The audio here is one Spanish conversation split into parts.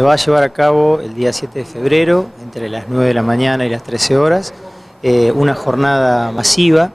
Se va a llevar a cabo el día 7 de febrero, entre las 9 de la mañana y las 13 horas, eh, una jornada masiva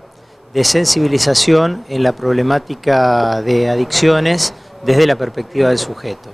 de sensibilización en la problemática de adicciones desde la perspectiva del sujeto.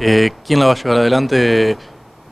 Eh, ¿Quién la va a llevar adelante?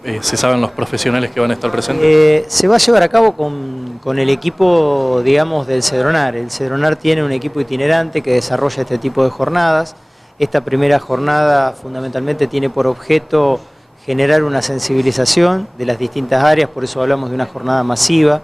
Eh, ¿Se saben los profesionales que van a estar presentes? Eh, se va a llevar a cabo con, con, el equipo, digamos, del Cedronar. El Cedronar tiene un equipo itinerante que desarrolla este tipo de jornadas. Esta primera jornada fundamentalmente tiene por objeto generar una sensibilización de las distintas áreas, por eso hablamos de una jornada masiva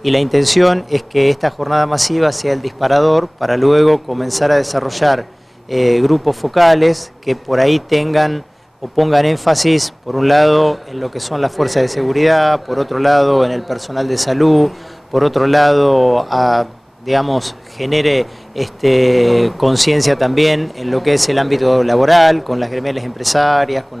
y la intención es que esta jornada masiva sea el disparador para luego comenzar a desarrollar eh, grupos focales que por ahí tengan o pongan énfasis, por un lado, en lo que son las fuerzas de seguridad, por otro lado, en el personal de salud, por otro lado, a, digamos, genere este, conciencia también en lo que es el ámbito laboral, con las gremiales empresarias, con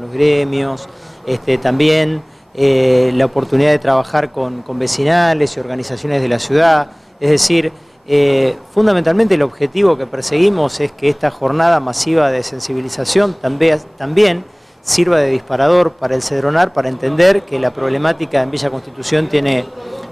los gremios, este, también eh, la oportunidad de trabajar con, vecinales y organizaciones de la ciudad. Es decir, eh, fundamentalmente el objetivo que perseguimos es que esta jornada masiva de sensibilización también, también sirva de disparador para el Cedronar, para entender que la problemática en Villa Constitución tiene,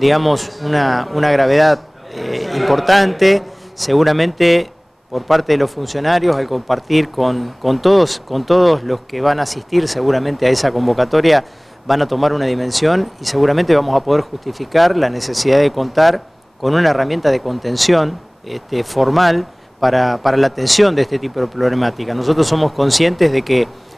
digamos, una, gravedad eh, importante, seguramente por parte de los funcionarios, al compartir con, con, todos, con todos los que van a asistir seguramente a esa convocatoria, van a tomar una dimensión y seguramente vamos a poder justificar la necesidad de contar con una herramienta de contención este, formal para, la atención de este tipo de problemática. Nosotros somos conscientes de que,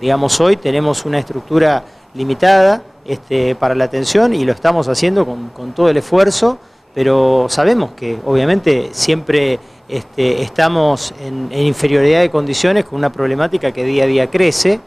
digamos, hoy tenemos una estructura limitada este, para la atención y lo estamos haciendo con, todo el esfuerzo, pero sabemos que obviamente siempre este, estamos en inferioridad de condiciones con una problemática que día a día crece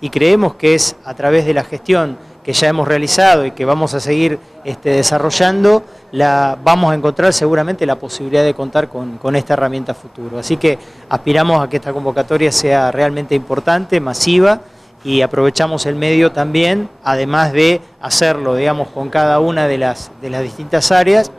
y creemos que es a través de la gestión que ya hemos realizado y que vamos a seguir este, desarrollando, la, vamos a encontrar seguramente la posibilidad de contar con, esta herramienta futuro. Así que aspiramos a que esta convocatoria sea realmente importante, masiva, y aprovechamos el medio también, además de hacerlo, digamos, con cada una de las, de las distintas áreas,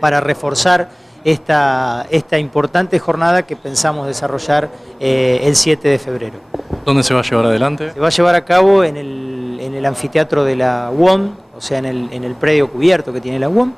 para reforzar esta, esta importante jornada que pensamos desarrollar eh, el 7 de febrero. ¿Dónde se va a llevar adelante? Se va a llevar a cabo en el, en el anfiteatro de la UOM, o sea, en el, en el predio cubierto que tiene la UOM,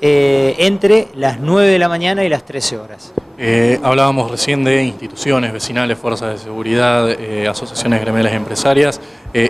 eh, entre las 9 de la mañana y las 13 horas. Eh, hablábamos recién de instituciones vecinales, fuerzas de seguridad, eh, asociaciones gremiales empresarias.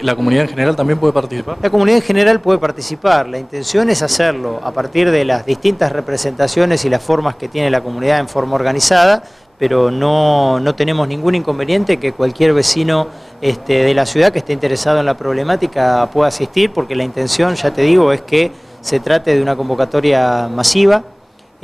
¿La comunidad en general también puede participar? La comunidad en general puede participar. La intención es hacerlo a partir de las distintas representaciones y las formas que tiene la comunidad en forma organizada, pero no, tenemos ningún inconveniente que cualquier vecino este, de la ciudad que esté interesado en la problemática pueda asistir, porque la intención, ya te digo, es que se trate de una convocatoria masiva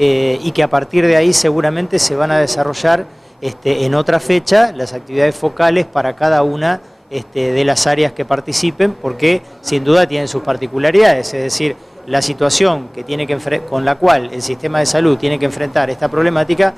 eh, y que a partir de ahí seguramente se van a desarrollar este, en otra fecha las actividades focales para cada una este, de las áreas que participen, porque sin duda tienen sus particularidades, es decir, la situación que tiene que con la cual el sistema de salud tiene que enfrentar esta problemática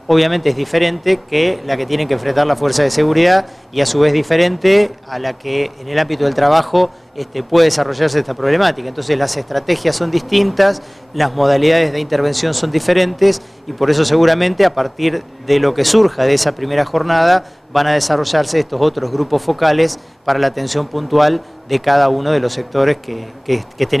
obviamente es diferente que la que tienen que enfrentar la fuerza de seguridad y a su vez diferente a la que en el ámbito del trabajo este, puede desarrollarse esta problemática. Entonces las estrategias son distintas, las modalidades de intervención son diferentes y por eso seguramente a partir de lo que surja de esa primera jornada van a desarrollarse estos otros grupos focales para la atención puntual de cada uno de los sectores que, que estén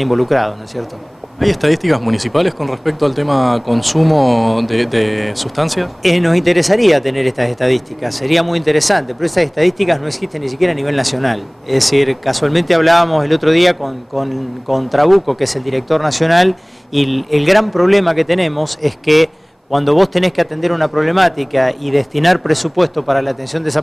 involucrados, ¿no es cierto? ¿Hay estadísticas municipales con respecto al tema consumo de, sustancias? Eh, nos interesaría tener estas estadísticas, sería muy interesante, pero estas estadísticas no existen ni siquiera a nivel nacional. Es decir, casualmente hablábamos el otro día con, con Trabuco, que es el director nacional, y el gran problema que tenemos es que cuando vos tenés que atender una problemática y destinar presupuesto para la atención de esa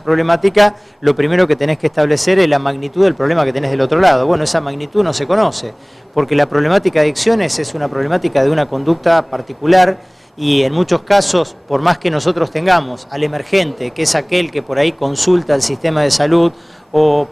problemática, lo primero que tenés que establecer es la magnitud del problema que tenés del otro lado. Bueno, esa magnitud no se conoce, porque la problemática de adicciones es una problemática de una conducta particular y en muchos casos, por más que nosotros tengamos al emergente, que es aquel que por ahí consulta el sistema de salud o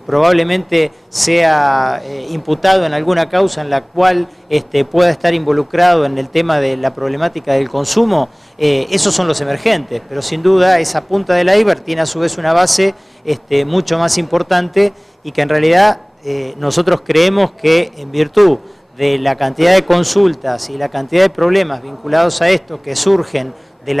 probablemente sea eh, imputado en alguna causa en la cual este, pueda estar involucrado en el tema de la problemática del consumo, eh, esos son los emergentes, pero sin duda esa punta del iceberg tiene a su vez una base este, mucho más importante y que en realidad eh, nosotros creemos que en virtud de la cantidad de consultas y la cantidad de problemas vinculados a esto que surgen del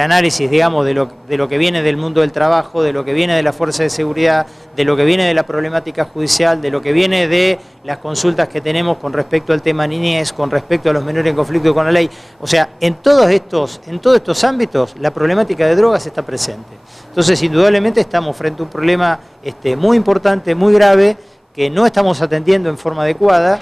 análisis, digamos, de lo, de lo que viene del mundo del trabajo, de lo que viene de la fuerza de seguridad, de lo que viene de la problemática judicial, de lo que viene de las consultas que tenemos con respecto al tema niñez, con respecto a los menores en conflicto con la ley. O sea, en todos estos, en todos estos ámbitos la problemática de drogas está presente. Entonces, indudablemente estamos frente a un problema este, muy importante, muy grave, que no estamos atendiendo en forma adecuada,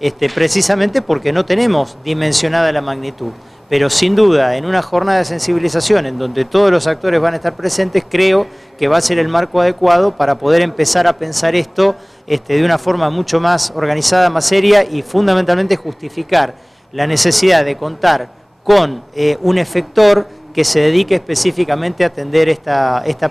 este, precisamente porque no tenemos dimensionada la magnitud pero sin duda en una jornada de sensibilización en donde todos los actores van a estar presentes, creo que va a ser el marco adecuado para poder empezar a pensar esto este, de una forma mucho más organizada, más seria y fundamentalmente justificar la necesidad de contar con eh, un efector que se dedique específicamente a atender esta, esta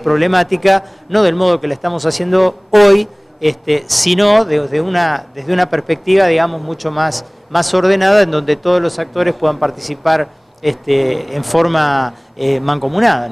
problemática, no del modo que la estamos haciendo hoy, este, sino desde una, desde una perspectiva, digamos, mucho más, más ordenada, en donde todos los actores puedan participar este, en forma eh, mancomunada.